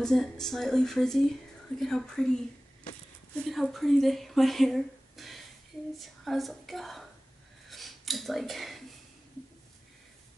wasn't slightly frizzy. Look at how pretty, look at how pretty the, my hair is. I was like, oh. It's like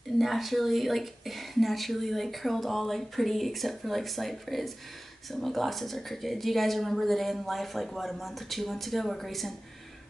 naturally, like naturally like curled all like pretty except for like slight frizz. So my glasses are crooked. Do you guys remember the day in life like what, a month or two months ago where Grayson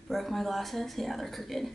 broke my glasses? Yeah, they're crooked.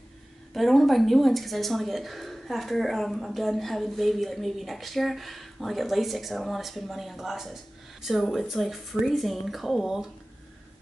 But I don't want to buy new ones because I just want to get, after um, I'm done having the baby, like maybe next year, I want to get LASIK so I don't want to spend money on glasses. So it's like freezing cold.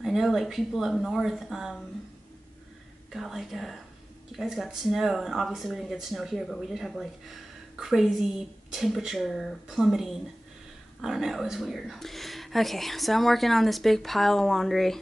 I know like people up north um, got like a, you guys got snow and obviously we didn't get snow here, but we did have like crazy temperature plummeting. I don't know, it was weird. Okay, so I'm working on this big pile of laundry.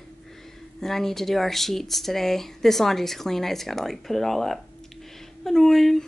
Then I need to do our sheets today. This laundry's clean, I just gotta like put it all up. Annoying.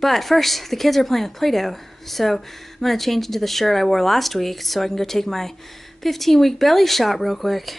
But first, the kids are playing with Play-Doh. So I'm gonna change into the shirt I wore last week so I can go take my 15 week belly shot real quick.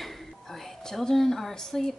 Okay, children are asleep.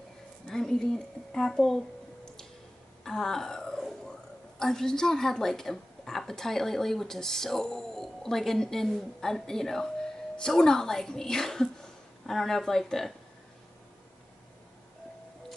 I'm eating an apple. Uh, I've just not had like an appetite lately, which is so like in in uh, you know so not like me. I don't know if like the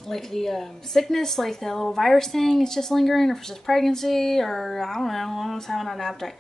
like the um, sickness, like the little virus thing is just lingering, or if it's just pregnancy, or I don't know, I was having an appetite.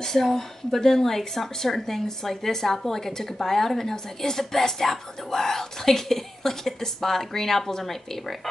So, but then like some certain things like this apple, like I took a bite out of it and I was like, it's the best apple in the world. Like, like hit the spot. Green apples are my favorite.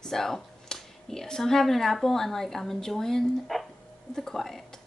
So, yeah, so I'm having an apple and like I'm enjoying the quiet.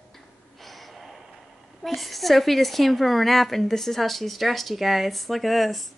Sophie just came from her nap and this is how she's dressed, you guys. Look at this.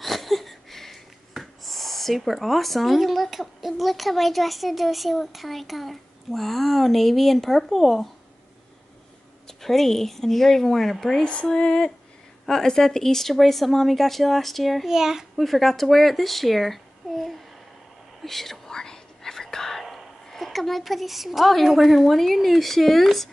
Super awesome. Hey, look, look at my dress to do see what kind of color. Wow, navy and purple. It's pretty. And you're even wearing a bracelet. Oh, is that the Easter bracelet mommy got you last year? Yeah. We forgot to wear it this year. yeah. We should have worn it. I forgot. Look at my pretty suit. Oh, you're wearing one of your new shoes.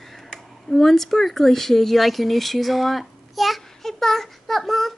One sparkly shoe. Do you like your new shoes a lot? Yeah. Hey, but, but mom,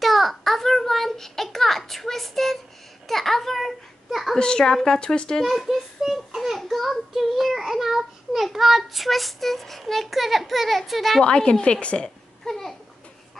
the other one, it got twisted. The other, the other. The strap thing- got twisted? Yeah, this thing, and it gone through here, and, I, and it got twisted, and I couldn't put it to that. Well, I can fix it. Put it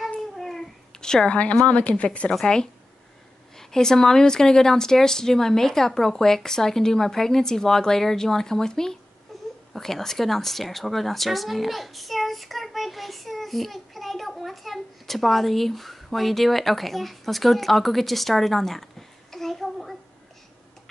everywhere. Sure, honey. Mama can fix it, okay? Hey, so mommy was going to go downstairs to do my makeup real quick so I can do my pregnancy vlog later. Do you want to come with me? Mm-hmm. Okay, let's go downstairs. We'll go downstairs I'm gonna make Sarah's card my bracelet this week, but I don't want him, To bother you while you do it? Okay, Yeah. let's go. I'll go get you started on that. And I don't want,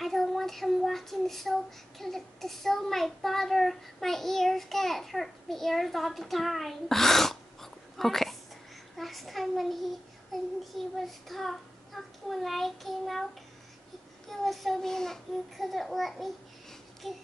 I don't want him watching the show, cause it- the show might bother my ears, cause hurt my ears all the time. okay. Last, last time when he, when he was talk, talking when I came out, he, he was so mean that you couldn't let me get,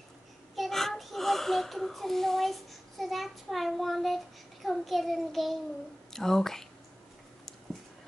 get out. He was making some noise, so that's why I wanted to come get in the game. Okay.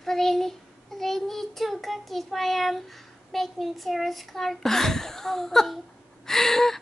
But I need, but I need two cookies while I'm making Sarah's card. 'cause I get hungry.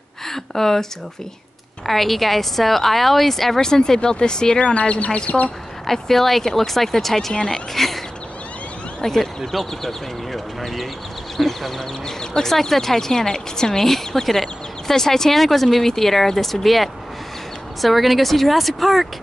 Oh, Sophie. All right, you guys. So I always, ever since they built this theater when I was in high school, I feel like it looks like the Titanic. like it They built it that same year, like 98, 97, 98. looks like the Titanic to me. Look at it. If the Titanic was a movie theater, this would be it. So we're gonna go see Jurassic Park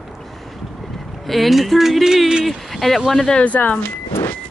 in 3D, and at one of those um,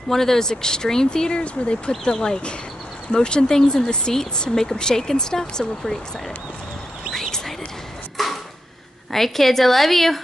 one of those extreme theaters where they put the like motion things in the seats and make them shake and stuff. So we're pretty excited. Pretty excited. All right, kids, I love you.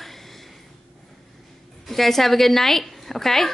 You guys have a good night, okay?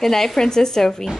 Good night, Princess Sophie.